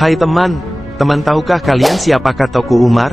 Hai teman, teman tahukah kalian siapakah Tauku Umar?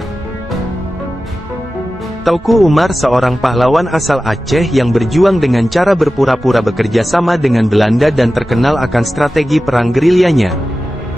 Tauku Umar seorang pahlawan asal Aceh yang berjuang dengan cara berpura-pura bekerja sama dengan Belanda dan terkenal akan strategi perang gerilyanya.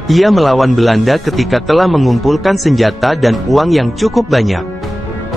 Ia melawan Belanda ketika telah mengumpulkan senjata dan uang yang cukup banyak.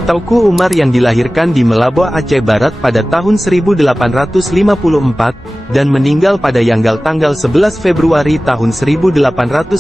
Tauku Umar yang dilahirkan di Melaboh Aceh Barat pada tahun 1854, dan meninggal pada Yanggal tanggal 11 Februari tahun 1899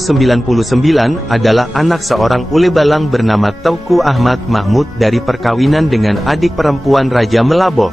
adalah anak seorang ule balang bernama Tauku Ahmad Mahmud dari perkawinan dengan adik perempuan Raja Melaboh.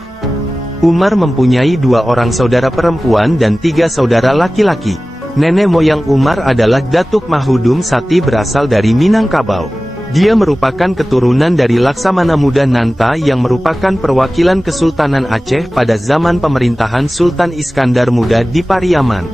Umar mempunyai dua orang saudara perempuan dan tiga saudara laki-laki. Nenek moyang Umar adalah Datuk Mahudum Sati berasal dari Minangkabau. Dia merupakan keturunan dari Laksamana Muda Nanta yang merupakan perwakilan Kesultanan Aceh pada zaman pemerintahan Sultan Iskandar Muda di Pariaman.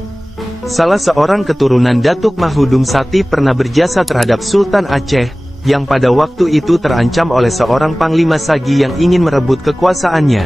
Salah seorang keturunan Datuk Mahudum Sati pernah berjasa terhadap Sultan Aceh, yang pada waktu itu terancam oleh seorang panglima Sagi yang ingin merebut kekuasaannya.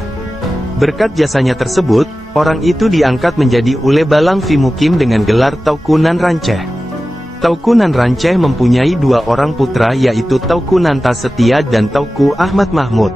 Berkat jasanya tersebut, orang itu diangkat menjadi Ule Balang Fimukim dengan gelar Taukunan Ranceh. Tauku Nan Ranceh mempunyai dua orang putra yaitu Tauku Nanta Setia dan Tauku Ahmad Mahmud.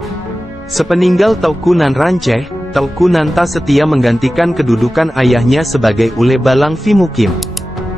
Sepeninggal Tauku Nan Ranceh, Tauku Nanta Setia menggantikan kedudukan ayahnya sebagai Ule Balang Fimukim.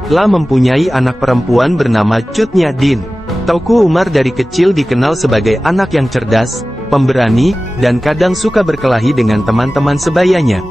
La mempunyai anak perempuan bernama Cut Nyadin. Tauku Umar dari kecil dikenal sebagai anak yang cerdas, pemberani, dan kadang suka berkelahi dengan teman-teman sebayanya.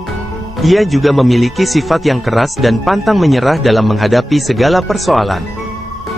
Ia juga memiliki sifat yang keras dan pantang menyerah dalam menghadapi segala persoalan.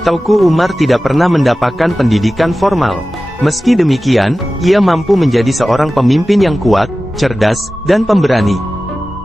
Tauku Umar tidak pernah mendapatkan pendidikan formal. Meski demikian, ia mampu menjadi seorang pemimpin yang kuat, cerdas, dan pemberani.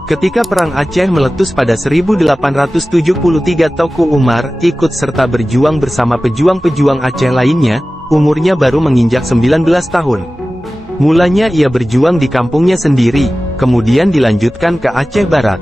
Ketika Perang Aceh meletus pada 1873 Tauku Umar ikut serta berjuang bersama pejuang-pejuang Aceh lainnya, umurnya baru menginjak 19 tahun. Mulanya ia berjuang di kampungnya sendiri, kemudian dilanjutkan ke Aceh Barat.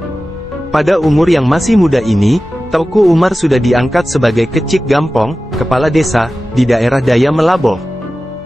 Pada umur yang masih muda ini, Tauku Umar sudah diangkat sebagai kecik gampong, kepala desa, di daerah Daya Melaboh.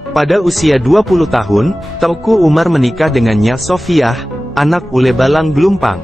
Pada usia 20 tahun, Tauku Umar menikah dengan Nya Sofiah, anak Ule Balang Glumpang.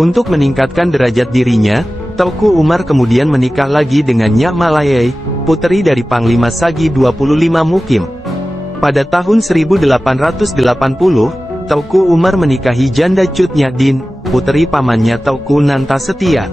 Untuk meningkatkan derajat dirinya, Tauku Umar kemudian menikah lagi dengan Nya Malayai, putri dari Panglima Sagi 25 Mukim. Pada tahun 1880, Tauku Umar menikahi janda Cut Nyadin, putri pamannya Tauku Nanta Setia.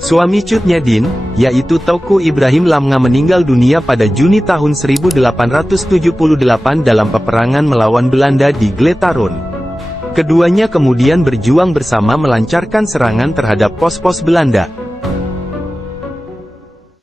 Suami Cut Nyadin, yaitu Tauku Ibrahim Lamnga meninggal dunia pada Juni tahun 1878 dalam peperangan melawan Belanda di Gletarun. Keduanya kemudian berjuang bersama melancarkan serangan terhadap pos-pos Belanda.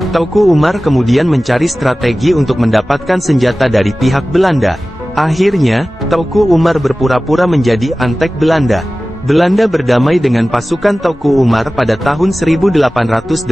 Tauku Umar kemudian mencari strategi untuk mendapatkan senjata dari pihak Belanda. Akhirnya, Tauku Umar berpura-pura menjadi antek Belanda. Belanda berdamai dengan pasukan Tauku Umar pada tahun 1883.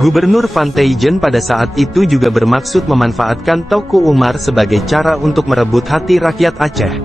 Gubernur Van Teygen pada saat itu juga bermaksud memanfaatkan Tauku Umar sebagai cara untuk merebut hati rakyat Aceh.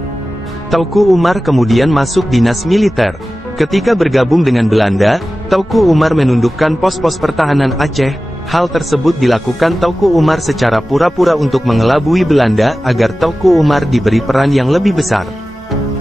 Tauku Umar kemudian masuk dinas militer. Ketika bergabung dengan Belanda, Tauku Umar menundukkan pos-pos pertahanan Aceh. Hal tersebut dilakukan Tauku Umar secara pura-pura untuk mengelabui Belanda agar Tauku Umar diberi peran yang lebih besar.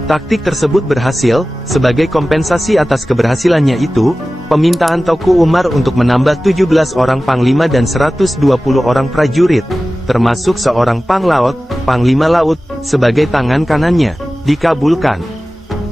Taktik tersebut berhasil, sebagai kompensasi atas keberhasilannya itu, pemintaan Tauku Umar untuk menambah 17 orang panglima dan 120 orang prajurit, termasuk seorang panglaut, panglima laut, sebagai tangan kanannya, dikabulkan.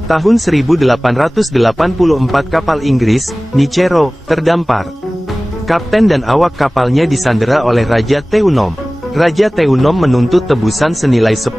Tahun 1884 kapal Inggris, Nicero, terdampar. Kapten dan awak kapalnya disandera oleh Raja Teunom. Raja Teunom menuntut tebusan senilai 10.000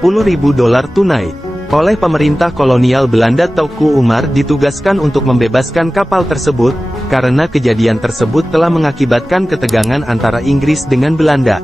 dolar tunai. Oleh pemerintah kolonial Belanda Tauku Umar ditugaskan untuk membebaskan kapal tersebut, karena kejadian tersebut telah mengakibatkan ketegangan antara Inggris dengan Belanda.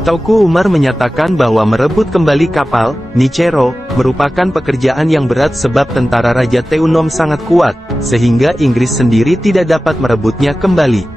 Tauku Umar menyatakan bahwa merebut kembali kapal, Nicero, merupakan pekerjaan yang berat sebab tentara Raja Teunom sangat kuat, sehingga Inggris sendiri tidak dapat merebutnya kembali.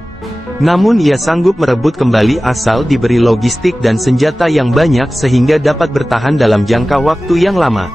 Namun ia sanggup merebut kembali asal diberi logistik dan senjata yang banyak sehingga dapat bertahan dalam jangka waktu yang lama.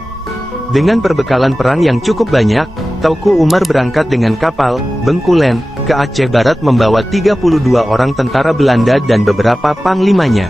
Dengan perbekalan perang yang cukup banyak, Tauku Umar berangkat dengan kapal, Bengkulen, ke Aceh Barat membawa 32 orang tentara Belanda dan beberapa panglimanya.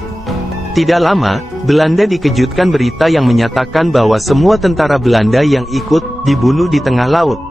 Tidak lama, Belanda dikejutkan berita yang menyatakan bahwa semua tentara Belanda yang ikut, dibunuh di tengah laut.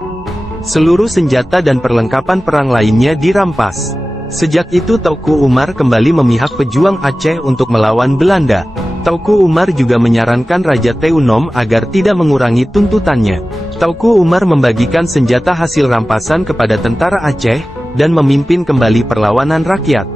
Seluruh senjata dan perlengkapan perang lainnya dirampas. Sejak itu Tauku Umar kembali memihak pejuang Aceh untuk melawan Belanda. Tauku Umar juga menyarankan Raja Teunom agar tidak mengurangi tuntutannya. Tauku Umar membagikan senjata hasil rampasan kepada tentara Aceh, dan memimpin kembali perlawanan rakyat.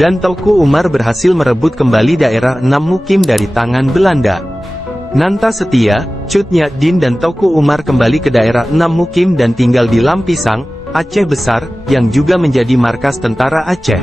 Dan Tauku Umar berhasil merebut kembali daerah Enam Mukim dari tangan Belanda. Nanta Setia, Cut Din dan Tauku Umar kembali ke daerah Enam Mukim dan tinggal di Lampisang, Aceh Besar, yang juga menjadi markas tentara Aceh.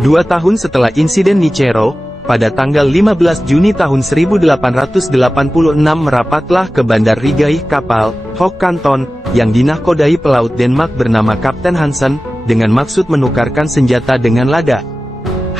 Dua tahun setelah insiden Nicero, pada tanggal 15 Juni tahun 1886 merapatlah ke Bandar Rigai kapal, Hok Kanton, yang dinahkodai pelaut Denmark bernama Kapten Hansen, dengan maksud menukarkan senjata dengan lada.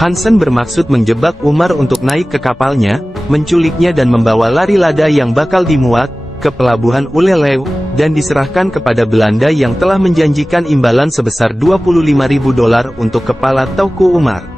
Hansen bermaksud menjebak Umar untuk naik ke kapalnya, menculiknya dan membawa lari lada yang bakal dimuat, ke pelabuhan Ulelew, dan diserahkan kepada Belanda yang telah menjanjikan imbalan sebesar 25.000 dolar untuk kepala Tauku Umar.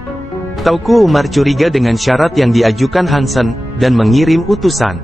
Tauku Umar curiga dengan syarat yang diajukan Hansen, dan mengirim utusan.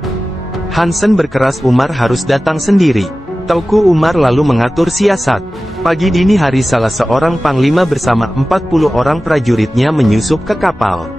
Hansen berkeras Umar harus datang sendiri. Tauku Umar lalu mengatur siasat. Pagi dini hari salah seorang panglima bersama 40 orang prajuritnya menyusup ke kapal.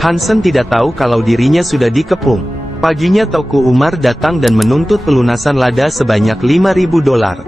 Hansen tidak tahu kalau dirinya sudah dikepung. Paginya Tauku Umar datang dan menuntut pelunasan lada sebanyak 5.000 dolar.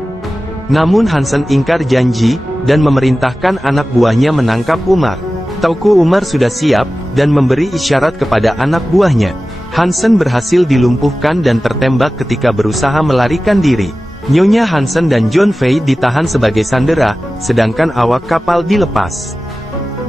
Namun Hansen ingkar janji, dan memerintahkan anak buahnya menangkap Umar. Tauku Umar sudah siap, dan memberi isyarat kepada anak buahnya. Hansen berhasil dilumpuhkan dan tertembak ketika berusaha melarikan diri. Nyonya Hansen dan John Fay ditahan sebagai sandera, sedangkan awak kapal dilepas.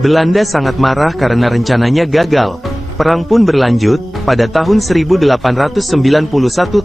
Belanda sangat marah karena rencananya gagal. Perang pun berlanjut, pada tahun 1891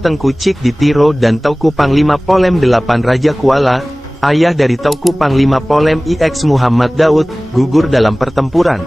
Tengku Cik di Tiro dan Tauku Panglima Polem 8 Raja Kuala, ayah dari Tauku Panglima Polem IX Muhammad Daud, gugur dalam pertempuran.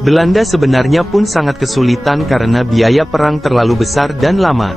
Belanda sebenarnya pun sangat kesulitan karena biaya perang terlalu besar dan lama.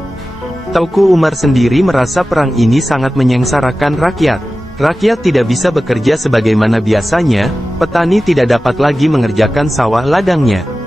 Tauku Umar sendiri merasa perang ini sangat menyengsarakan rakyat. Rakyat tidak bisa bekerja sebagaimana biasanya, petani tidak dapat lagi mengerjakan sawah ladangnya.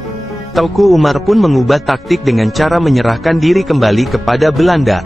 Tauku Umar pun mengubah taktik dengan cara menyerahkan diri kembali kepada Belanda.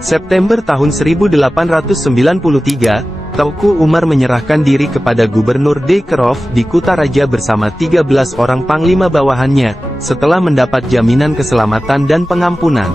September tahun 1893, Tauku Umar menyerahkan diri kepada Gubernur Dekerov di Kutaraja bersama 13 orang panglima bawahannya, setelah mendapat jaminan keselamatan dan pengampunan.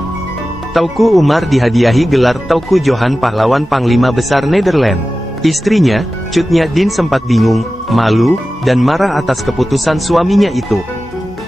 Tauku Umar dihadiahi gelar Tauku Johan pahlawan Panglima Besar Nederland. Istrinya, Cutnya Din sempat bingung, malu, dan marah atas keputusan suaminya itu.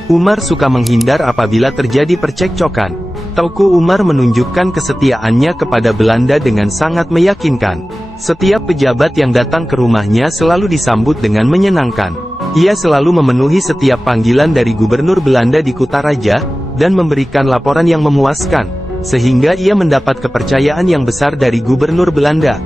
Umar suka menghindar apabila terjadi percekcokan. Tauku Umar menunjukkan kesetiaannya kepada Belanda dengan sangat meyakinkan. Setiap pejabat yang datang ke rumahnya selalu disambut dengan menyenangkan. Ia selalu memenuhi setiap panggilan dari gubernur Belanda di Kutaraja, dan memberikan laporan yang memuaskan, sehingga ia mendapat kepercayaan yang besar dari gubernur Belanda.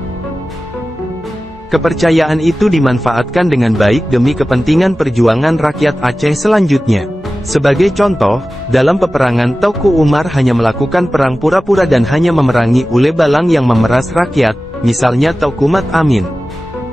Kepercayaan itu dimanfaatkan dengan baik demi kepentingan perjuangan rakyat Aceh selanjutnya. Sebagai contoh, dalam peperangan Tauku Umar hanya melakukan perang pura-pura dan hanya memerangi Ule Balang yang memeras rakyat, misalnya Taukumat Amin.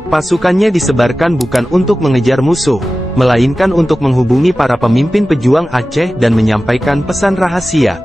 Pasukannya disebarkan bukan untuk mengejar musuh, melainkan untuk menghubungi para pemimpin pejuang Aceh dan menyampaikan pesan rahasia.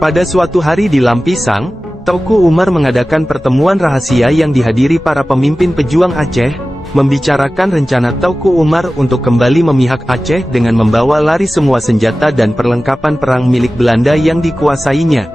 Pada suatu hari di Lampisang, Tauku Umar mengadakan pertemuan rahasia yang dihadiri para pemimpin pejuang Aceh, membicarakan rencana Tauku Umar untuk kembali memihak Aceh dengan membawa lari semua senjata dan perlengkapan perang milik Belanda yang dikuasainya.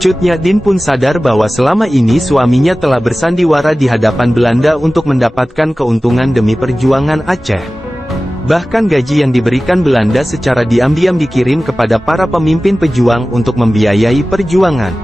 Cut Din pun sadar bahwa selama ini suaminya telah bersandiwara di hadapan Belanda untuk mendapatkan keuntungan demi perjuangan Aceh. Bahkan gaji yang diberikan Belanda secara diam-diam dikirim kepada para pemimpin pejuang untuk membiayai perjuangan.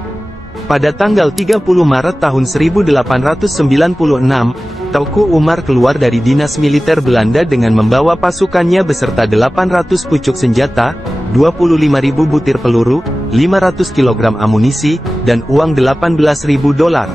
Pada tanggal 30 Maret tahun 1896, Tauku Umar keluar dari dinas militer Belanda dengan membawa pasukannya beserta 800 pucuk senjata, 25.000 butir peluru, 500 kg amunisi, dan uang 18.000 dolar.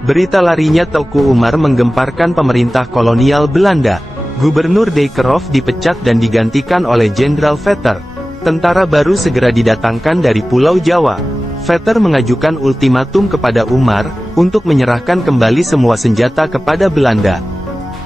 Berita larinya Tauku Umar menggemparkan pemerintah kolonial Belanda. Gubernur Dekerov dipecat dan digantikan oleh Jenderal Vetter. Tentara baru segera didatangkan dari Pulau Jawa. Vetter mengajukan ultimatum kepada Umar, untuk menyerahkan kembali semua senjata kepada Belanda.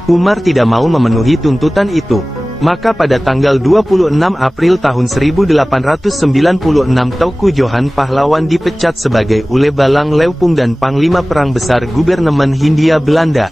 Umar tidak mau memenuhi tuntutan itu. Maka pada tanggal 26 April tahun 1896 Tauku Johan Pahlawan dipecat sebagai Ule Balang Leupung dan Panglima Perang Besar Gubernemen Hindia Belanda.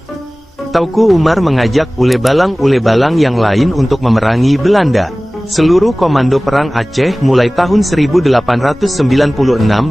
Tauku Umar mengajak ule-balang-ule balang yang lain untuk memerangi Belanda. Seluruh komando perang Aceh mulai tahun 1896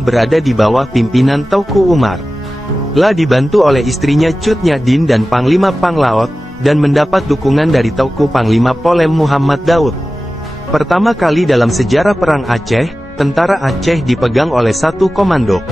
berada di bawah pimpinan Tauku Umar. La dibantu oleh istrinya Cut Nyadin dan Panglima Panglaut, dan mendapat dukungan dari Tauku Panglima Polem Muhammad Daud. Pertama kali dalam sejarah Perang Aceh, tentara Aceh dipegang oleh satu komando.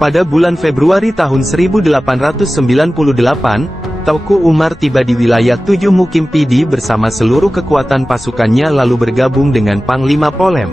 Pada bulan Februari tahun 1898, Tauku Umar tiba di wilayah Tujuh Mukim Pidi bersama seluruh kekuatan pasukannya lalu bergabung dengan Panglima Polem.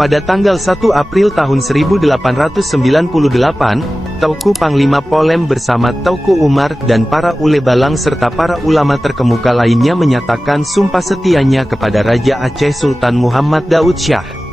Pada tanggal 1 April tahun 1898, Tauku Panglima Polem bersama Tauku Umar dan para ule balang serta para ulama terkemuka lainnya menyatakan sumpah setianya kepada Raja Aceh Sultan Muhammad Daud Syah.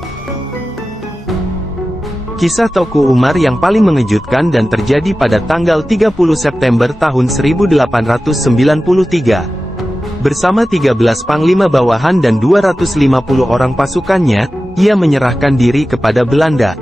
Kisah Tauku Umar yang paling mengejutkan dan terjadi pada tanggal 30 September tahun 1893. Bersama 13 panglima bawahan dan 250 orang pasukannya, ia menyerahkan diri kepada Belanda.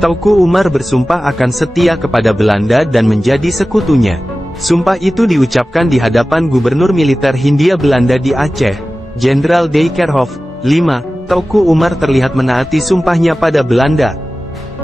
Tauku Umar bersumpah akan setia kepada Belanda dan menjadi sekutunya. Sumpah itu diucapkan di hadapan Gubernur Militer Hindia Belanda di Aceh, Jenderal Dijkerhof. 5. Tauku Umar terlihat menaati sumpahnya pada Belanda,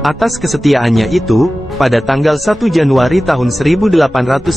Atas kesetiaannya itu, pada tanggal 1 Januari tahun 1894,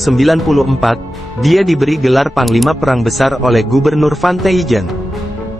dia diberi gelar Panglima Perang Besar oleh Gubernur Van Teijen.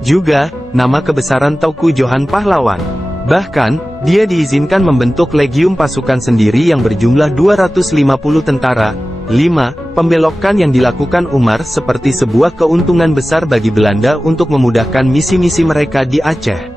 Juga, nama kebesaran Tauku Johan Pahlawan. Bahkan, dia diizinkan membentuk legium pasukan sendiri yang berjumlah 250 tentara. 5. Pembelokan yang dilakukan Umar seperti sebuah keuntungan besar bagi Belanda untuk memudahkan misi-misi mereka di Aceh.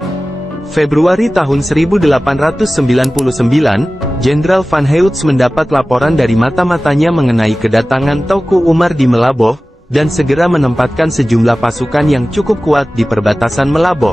Februari tahun 1899, Jenderal Van Heuts mendapat laporan dari mata-matanya mengenai kedatangan Tauku Umar di Melaboh, dan segera menempatkan sejumlah pasukan yang cukup kuat di perbatasan Melaboh.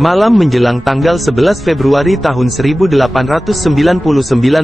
Malam menjelang tanggal 11 Februari tahun 1899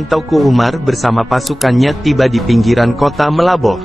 Tauku Umar bersama pasukannya tiba di pinggiran kota Melaboh.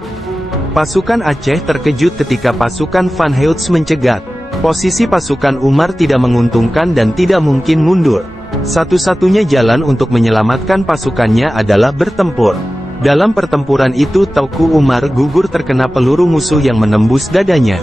Pasukan Aceh terkejut ketika pasukan Van Heuts mencegat. Posisi pasukan Umar tidak menguntungkan dan tidak mungkin mundur. Satu-satunya jalan untuk menyelamatkan pasukannya adalah bertempur. Dalam pertempuran itu Tauku Umar gugur terkena peluru musuh yang menembus dadanya.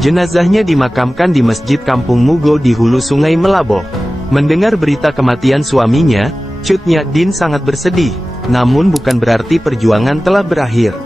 Jenazahnya dimakamkan di Masjid Kampung Mugo di hulu sungai Melaboh. Mendengar berita kematian suaminya, Cut Din sangat bersedih, namun bukan berarti perjuangan telah berakhir.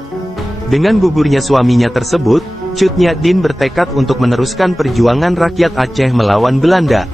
Dengan gugurnya suaminya tersebut, Cut Din bertekad untuk meneruskan perjuangan rakyat Aceh melawan Belanda.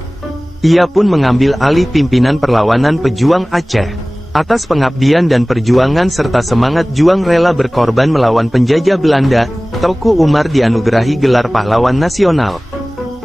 Ia pun mengambil alih pimpinan perlawanan pejuang Aceh. Atas pengabdian dan perjuangan serta semangat juang rela berkorban melawan penjajah Belanda, Tauku Umar dianugerahi gelar pahlawan nasional.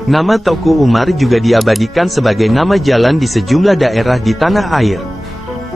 Nama Tauku Umar juga diabadikan sebagai nama jalan di sejumlah daerah di tanah air.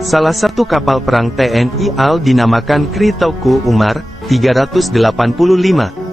Salah satu kapal perang TNI AL dinamakan Kri Tauku Umar, 385.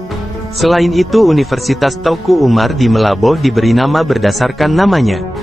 Selain itu Universitas Tauku Umar di Melaboh diberi nama berdasarkan namanya.